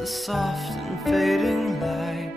the soft and fading light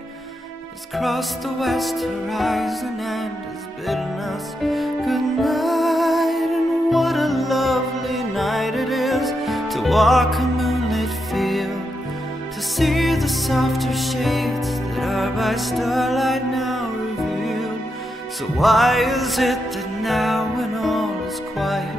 has crossed the west horizon and has bidden us good night. And what a lovely night it is to walk a moonlit field, to see the softer shades that are by starlight now revealed. So why is it that now when all is quiet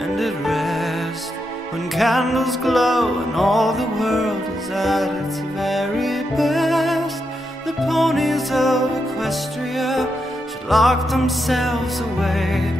and at rest, when candles glow and all the world is at its very best, the ponies of Equestria should lock themselves away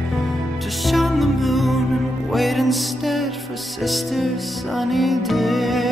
to shun the moon and wait instead for Sister Sunny Day.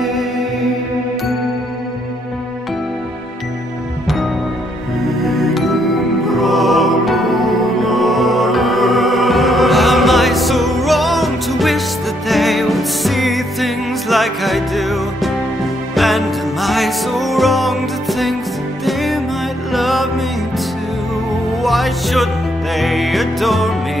So wrong to think that they might love me too? Why shouldn't they adore me?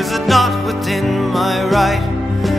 Is it not within my right?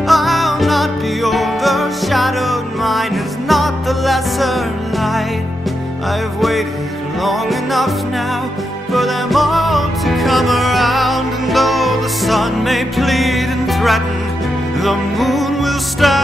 I'll not be overshadowed, mine is not the lesser light. I've waited long enough now for them all to come around, and though the sun may plead and threaten, the moon will stand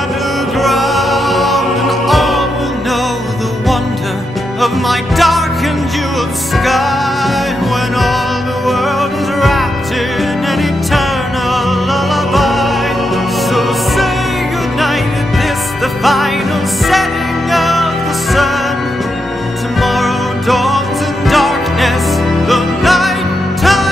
of my dark and jeweled sky